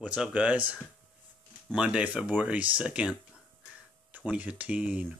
What's up, guys? Monday, February 2nd, 2015.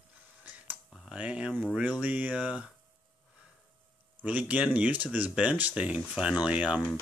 I am really, uh, really getting used to this bench thing finally. Um,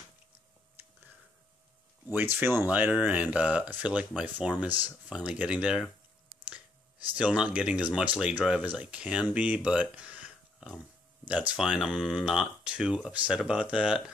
weight's feeling lighter, and uh, I feel like my form is finally getting there. Still not getting as much leg drive as I can be, but um, that's fine. I'm not too upset about that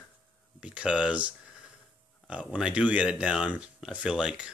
because uh, when I do get it down, I feel like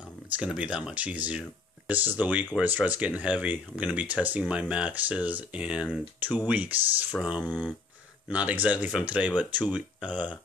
um, it's going to be that much easier. This is the week where it starts getting heavy. I'm going to be testing my maxes in two weeks from, not exactly from today, but two, uh,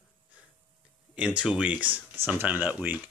in two weeks, sometime that week.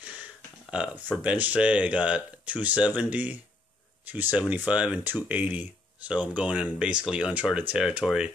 Uh, for bench day, I got 270, 275, and 280. So I'm going in basically uncharted territory,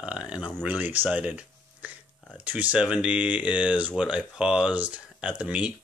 uh, and I'm really excited. Uh, 270 is what I paused at the meet,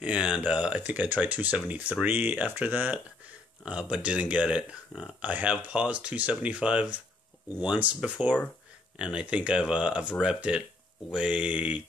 and uh, I think I tried 273 after that, uh, but didn't get it. Uh, I have paused 275 once before, and I think I've uh, I've repped it way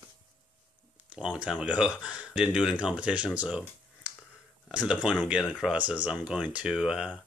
long time ago. didn't do it in competition, so the point I'm getting across is I'm going to uh,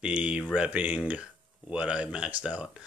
be repping what I maxed out.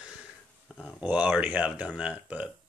Uh, well, I already have done that, but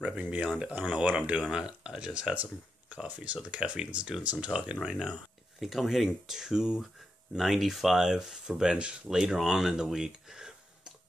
repping beyond, I don't know what I'm doing. I, I just had some coffee, so the caffeine's doing some talking right now. I think I'm hitting 295 for bench later on in the week.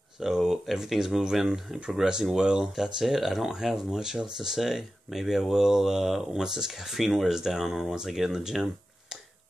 So everything's moving and progressing well. That's it. I don't have much else to say. Maybe I will uh, once this caffeine wears down or once I get in the gym.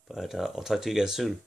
But uh, I'll talk to you guys soon.